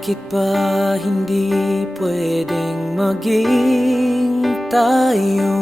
Bakit ba hindi pwedeng maging tayo?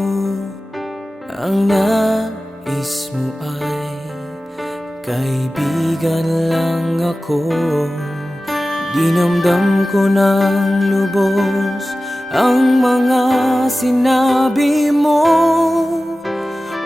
Ang nais mo ay kaibigan lang ako Dinamdam ko ng lubos ang mga sinabi mo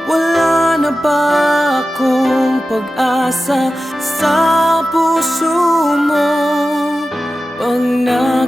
Wala na ba akong pag-asa sa puso mo?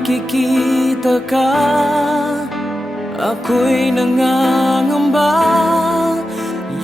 Nakikita ka, ako'y nangangamba.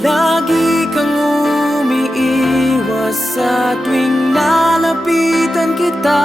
Lagi kang umiiwas sa tuwing lalapitan kita.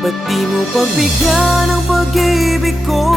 Ba't di mo pagbigyan ang pag-ibig ko?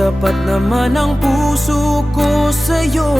Tapat naman ang puso ko sa'yo.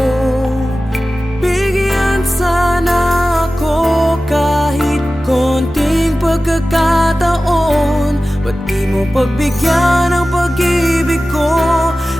Bigyan sana ako kahit konting pagkakataon Ba't di mo pagbigyan ang pag-ibig ko?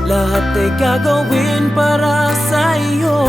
Lahat ay gagawin para sa iyo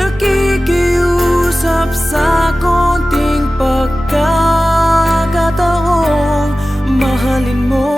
Nakikiusap sa konting pagkakataong Mahalin mo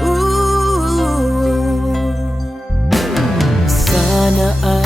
Ooh. Sana ay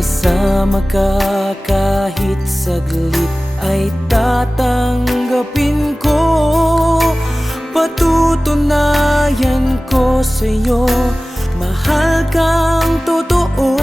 Makasama ka kahit saglit ay tatanggapin ko. Patutunayan ko sa'yo Mahal kang totoo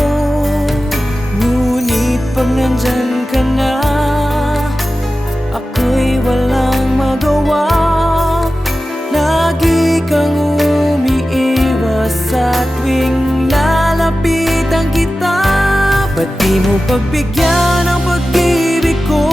Ba't mo pagbigyan ang pag-ibig ko?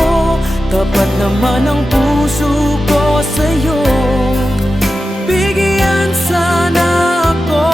Tapat naman ang puso ko sa'yo Bigyan sana ako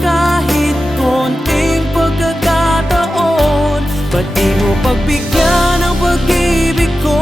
kahit konting pagkakataon Ba't mo pagbigyan ang pag-ibig ko?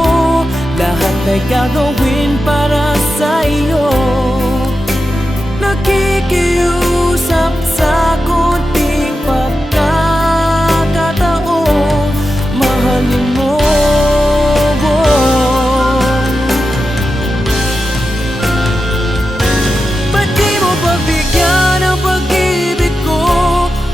Lahat ay gagawin para sa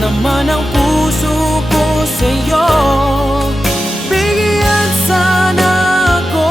naman ang puso ko sa'yo. Bigyan sana ako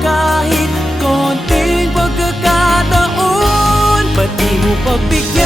kahit konting pagkakataon. Ba't di mo pagbigyan